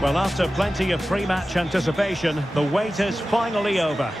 Well, after plenty of pre-match anticipation, the wait is finally over.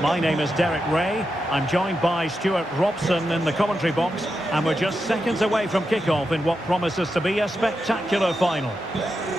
My name is Derek Ray. I'm joined by Stuart Robson in the commentary box, and we're just seconds away from kickoff in what promises to be a spectacular final.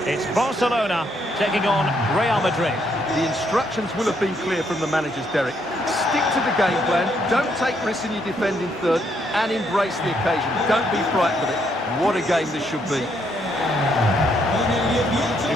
It's Barcelona taking on Real Madrid. The instructions will have been clear from the managers, Derek. Stick to the game plan, don't take risks in your defending third, and embrace the occasion. Don't be frightened of it. What a game this should be.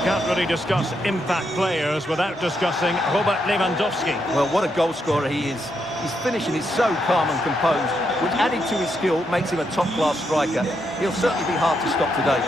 You can't really discuss impact players without discussing Robert Lewandowski. Well, what a goal scorer he is. His finishing is so calm and composed, which added to his skill makes him a top-class striker. He'll certainly be hard to stop today.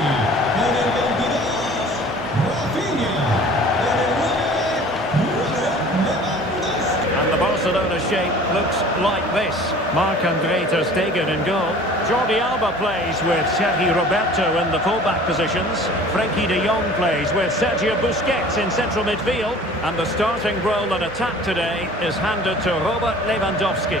And the Barcelona shape looks like this. Marc-Andre Ter Stegen in goal. Jordi Alba plays with Sergi Roberto in the fullback positions. Frenkie de Jong plays with Sergio Busquets in central midfield. And the starting role in attack today is handed to Robert Lewandowski.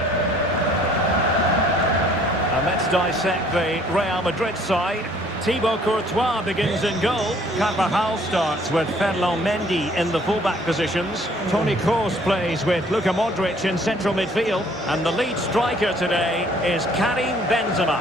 And let's dissect the Real Madrid side. Thibaut Courtois begins in goal. Carvajal starts with Ferland Mendy in the fullback positions. Toni Kroos plays with Luka Modric in central midfield. And the lead striker today is Karim Benzema.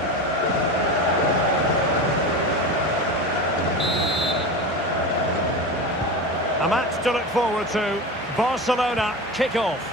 A match to look forward to. Barcelona kick-off.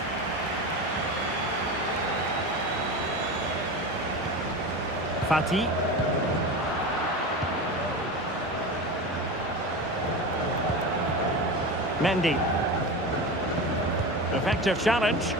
Fati. Mendy. Effective challenge.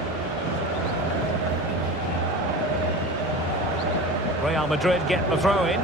Real Madrid get the throw in.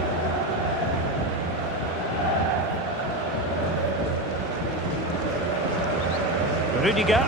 Rudiger.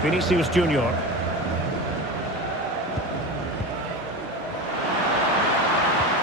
Vinicius Junior.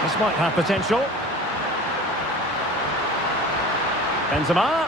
This might have potential. Benzema.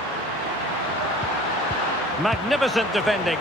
Magnificent defending.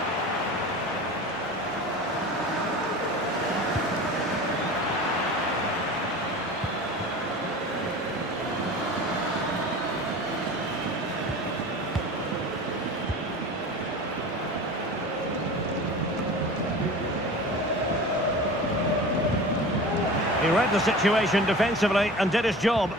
He read the situation defensively and did his job.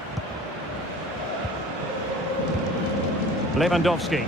Lewandowski.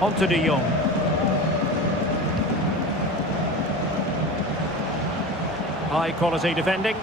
On to De Jong. High quality defending.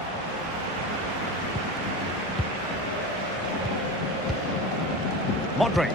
Modric.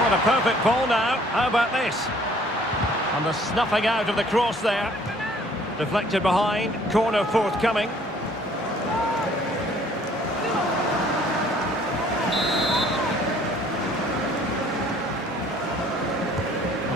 What a perfect ball now. How about this? And the snuffing out of the cross there. Deflected behind. Corner forthcoming.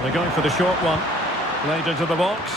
They're going for the short one. Laid into the box.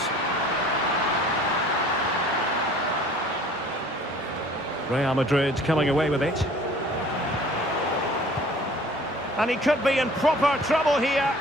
Real Madrid coming away with it. And he could be in proper trouble here.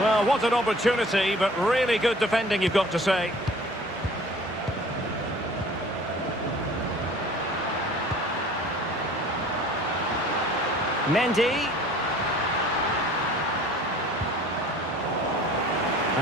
Well, what an opportunity, but really good defending, you've got to say. Mendy.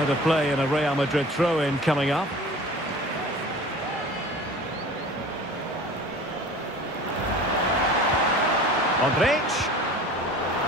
Out of play and a Real Madrid throw-in coming up. Modric.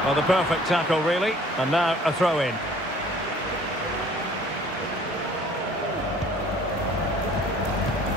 Well, the perfect tackle, really. And now a throw-in.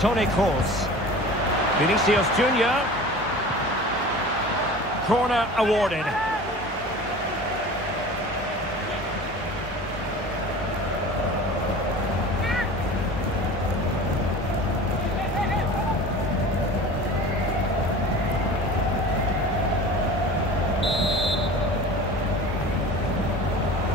Toni Kroos. Vinicius Junior. Corner awarded.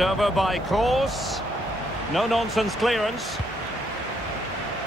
Over by Course. No nonsense clearance.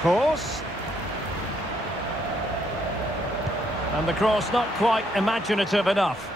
Course. And the cross not quite imaginative enough.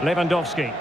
Lewandowski.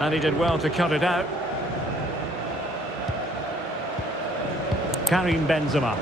And he did well to cut it out. Karim Benzema.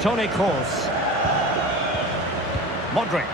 Toni Kroos. Modric.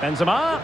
Benzema.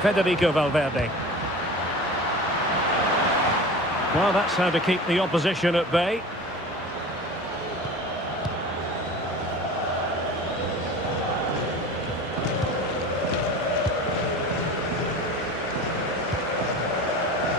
Federico Valverde. Well, that's how to keep the opposition at bay.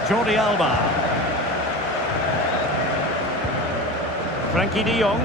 Jordi Alba. Frenkie de Jong.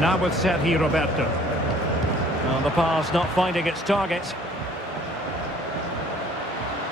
Now with Sergi Roberto. Well, the pass not finding its target.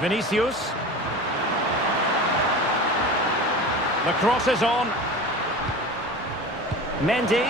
Vinicius. The cross is on. Mendy.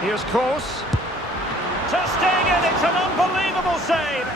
Here's Kroos. Ter Stegen, it's an unbelievable save.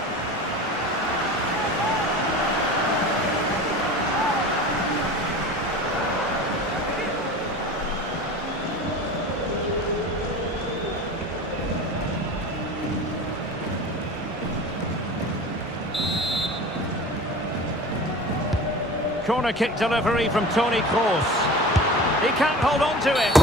Corner kick delivery from Toni Kroos. He can't hold on to it.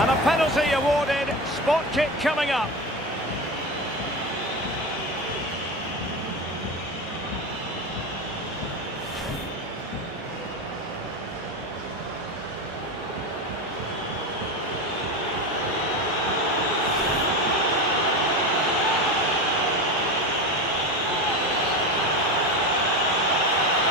And a penalty awarded. Spot kick coming up.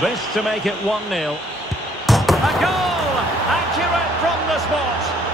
This to make it 1-0. A goal! Accurate from the spot.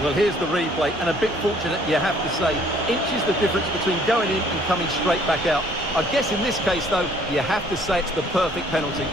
Well, here's the replay, and a bit fortunate, you have to say. Inches the difference between going in and coming straight back out. I guess in this case, though, you have to say it's the perfect penalty.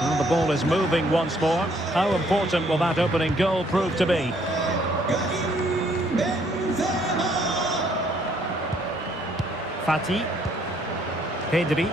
Well, the is moving once more. How important will that opening goal prove to be? Fati. Pedri.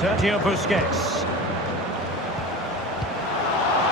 Sergio Busquets.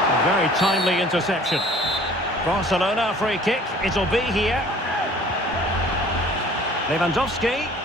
A very timely interception. Barcelona free kick. It'll be here. Lewandowski.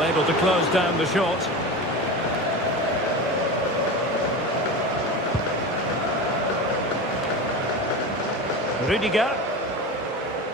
Now able to close down the shot. Rudiger.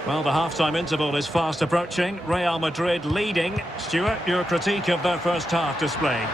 Well, the half-time interval is fast approaching. Real Madrid leading. Stuart, your critique of their first half display.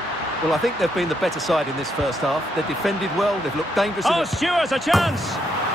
Well, I think they've been the better side in this first half. They've defended well, they've looked dangerous. Oh, Stuart, a chance!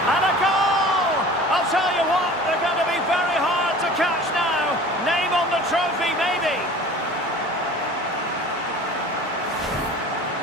And a goal! I'll tell you what, they're going to be very hard to catch now. Name on the trophy, maybe.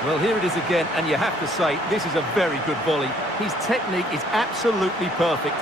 Well, here it is again, and you have to say, this is a very good volley. His technique is absolutely perfect.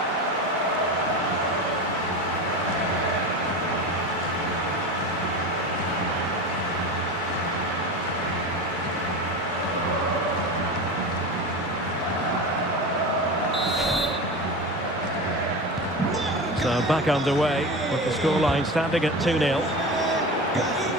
So back underway with the scoreline standing at 2-0.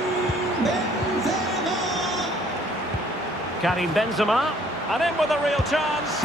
Karim Benzema, and in with a real chance.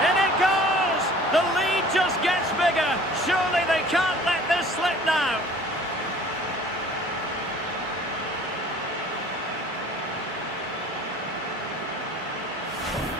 In it goes! The lead just gets bigger. Surely they can't let this slip now.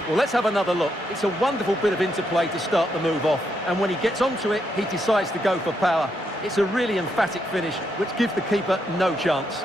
Well, let's have another look. It's a wonderful bit of interplay to start the move off. And when he gets onto it, he decides to go for power. It's a really emphatic finish, which gives the keeper no chance.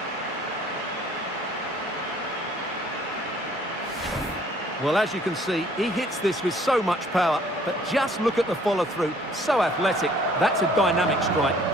Well, as you can see, he hits this with so much power, but just look at the follow-through. So athletic. That's a dynamic strike.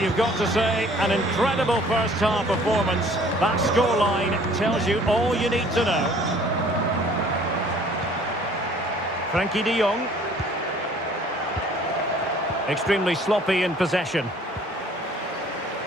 You've got to say, an incredible first-half performance. That scoreline tells you all you need to know. Frenkie de Jong. Extremely sloppy in possession.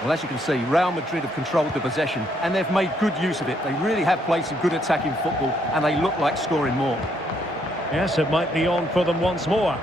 Well, as you can see, Real Madrid have controlled the possession, and they've made good use of it. They really have played some good attacking football, and they look like scoring more. Yes, it might be on for them once more.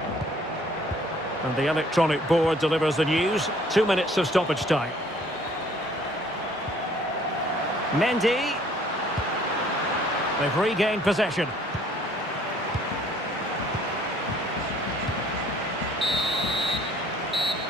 And the electronic board delivers the news. Two minutes of stoppage time. Mendy. They've regained possession.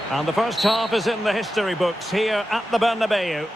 And the first half is in the history books here at the Bernabeu.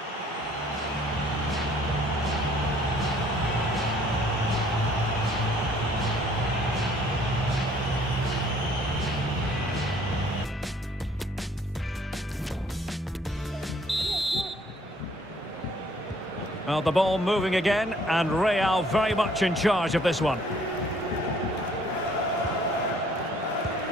The ball moving again, and Real very much in charge of this one.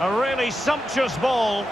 A really sumptuous ball.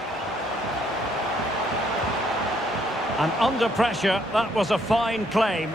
And under pressure, that was a fine claim.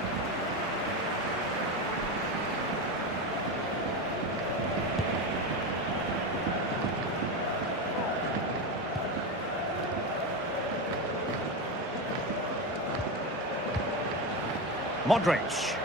Modric.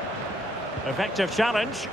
Effective challenge.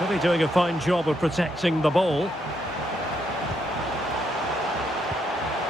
Really doing a fine job of protecting the ball.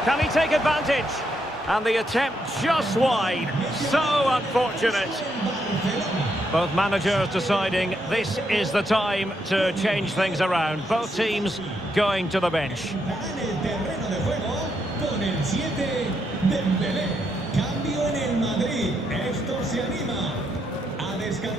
Can he take advantage? And the attempt just wide. So unfortunate. Both managers deciding this is the time to change things around. Both teams going to the bench.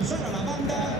A a la banda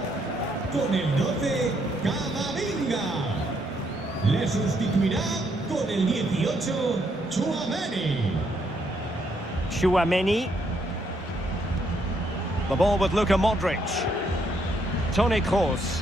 con el 12 Camavinga. Le sustituirá con el 18 Tchouameni. Tchouameni. The ball with Luka Modric. Toni Kroos.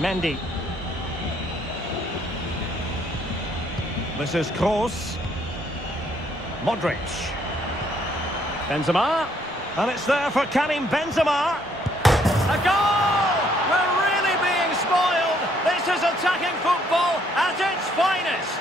Mendy. This is Kroos. Modric. Benzema. And it's there for Karim Benzema. A goal! We're really being spoiled. This is attacking football at its finest.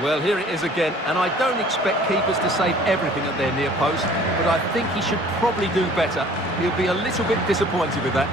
Well, here it is again, and I don't expect keepers to save everything at their near post, but I think he should probably do better. He'll be a little bit disappointed with that.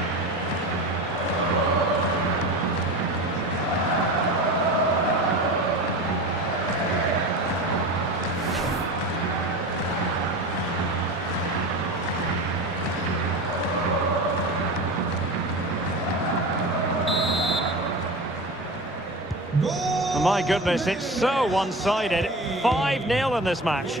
Oh, my goodness, it's so one-sided. 5-0 in this match.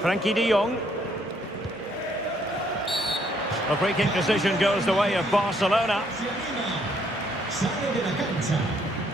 Frenkie de Jong. A free kick decision goes the way of Barcelona.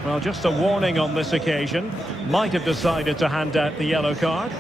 Well, just a warning on this occasion. Might have decided to hand out the yellow card.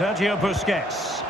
Sergio Busquets.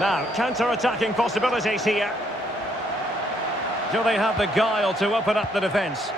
Now, counter-attacking possibilities here. Do they have the guile to open up the defence?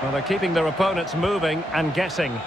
Well, they're keeping their opponents moving and guessing.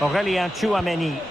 Aurelien Tchouameni.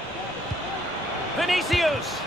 Vinicius!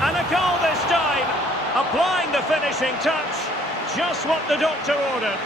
And a goal this time! Applying the finishing touch. Just what the doctor ordered.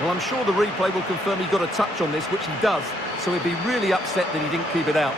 Well, I'm sure the replay will confirm he got a touch on this, which he does, so he'd be really upset that he didn't keep it out.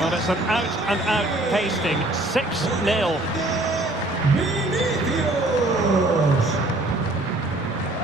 Well, it's an out-and-out pasting. 6-0.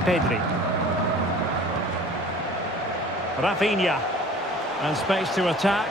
Pedri. Rafinha. And space to attack.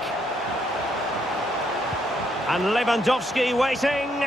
And Lewandowski waiting.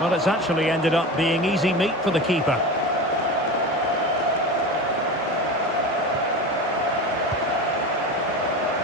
Well, it's actually ended up being easy meat for the keeper.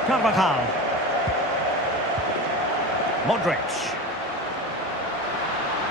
Carvajal. Modric.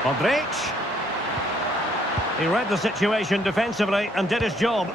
Modric. He read the situation defensively and did his job.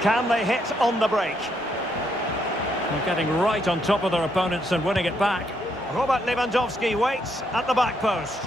Can they hit on the break? They're getting right on top of their opponents and winning it back. Robert Lewandowski waits at the back post.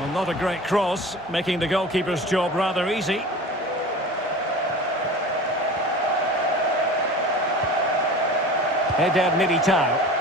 Well, not a great cross, making the goalkeeper's job rather easy. Eder Militao.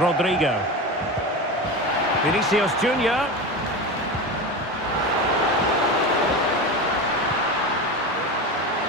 Rodrygo. Vinicius Junior.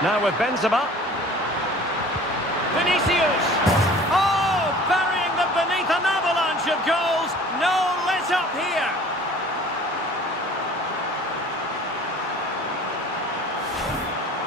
Now with Benzema.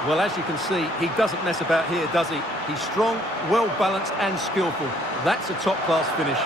Well, as you can see, he doesn't mess about here, does he? He's strong, well-balanced and skillful. That's a top-class finish.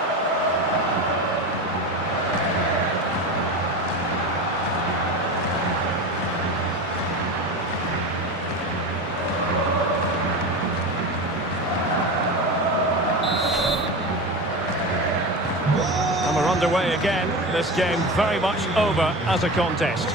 And we're underway again. This game very much over as a contest.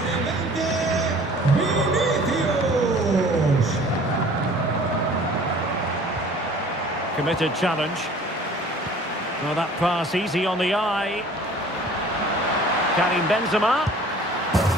Committed challenge. Well, that pass easy on the eye. Karim Benzema.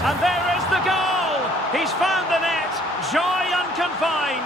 And there is the goal! He's found the net. Joy unconfined.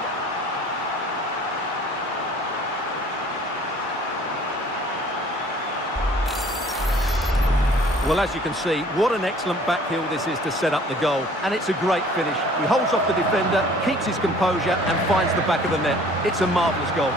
Well, as you can see, what an excellent back heel this is to set up the goal. And it's a great finish. He holds off the defender, keeps his composure and finds the back of the net. It's a marvellous goal.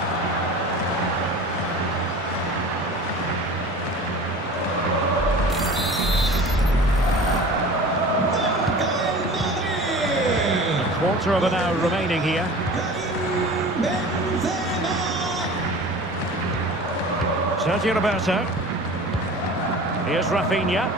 Quarter of an hour remaining here. Sergio Roberto. Here's Rafinha.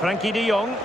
Frenkie de Jong.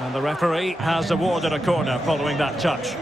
And the referee has awarded a corner following that touch.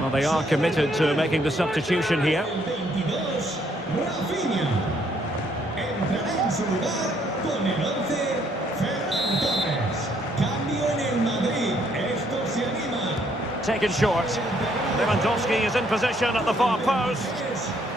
Well, they are committed to making the substitution here. Taken short. Lewandowski is in position at the far post.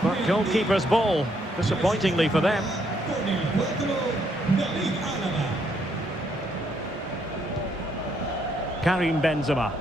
But goalkeeper's ball, disappointingly for them. Con el 4, David Alaba. Karim Benzema.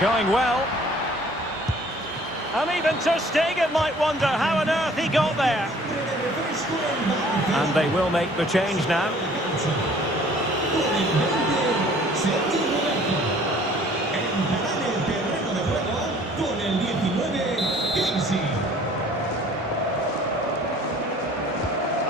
Going well. And even Ter Stegen might wonder how on earth he got there. And they will make the change now.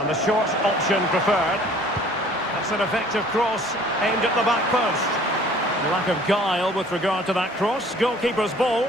And the short option preferred. That's an effective cross aimed at the back post. Lack of guile with regard to that cross. Goalkeeper's ball.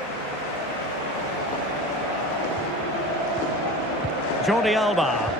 Jordi Alba.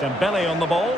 Dembele on the ball.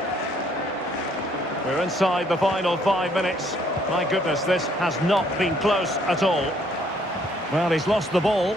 We're inside the final five minutes. My goodness, this has not been close at all. Well, he's lost the ball.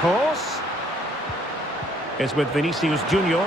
Course. Is with Vinicius Junior.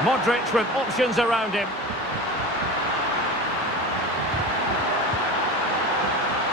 Modric with options around him.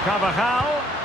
Carvajal.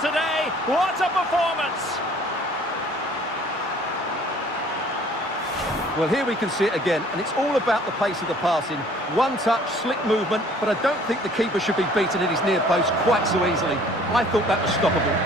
Today. What a performance. Well, here we can see it again, and it's all about the pace of the passing. One touch, slick movement, but I don't think the keeper should be beaten in his near post quite so easily. I thought that was stoppable.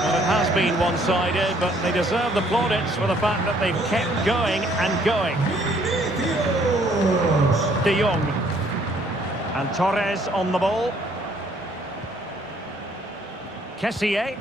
Well, it has been but they deserve the plaudits for the fact that they've kept going and going. De Jong. And Torres on the ball. Kessié.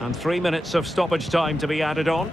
And three minutes of stoppage time to be added on.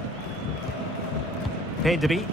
Pedri.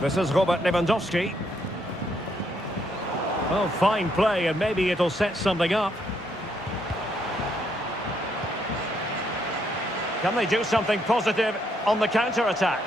This is Robert Lewandowski. Well, fine play, and maybe it'll set something up. Can they do something positive on the counter-attack?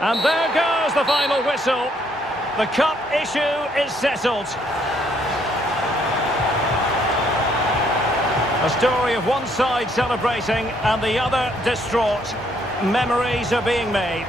And there goes the final whistle. The cup issue is settled. A story of one side celebrating and the other distraught. Memories are being made.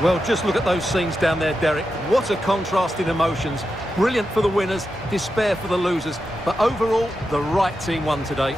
Well, just look at those scenes down there, Derek. What a contrast in emotions. Brilliant for the winners, despair for the losers. But overall, the right team won today.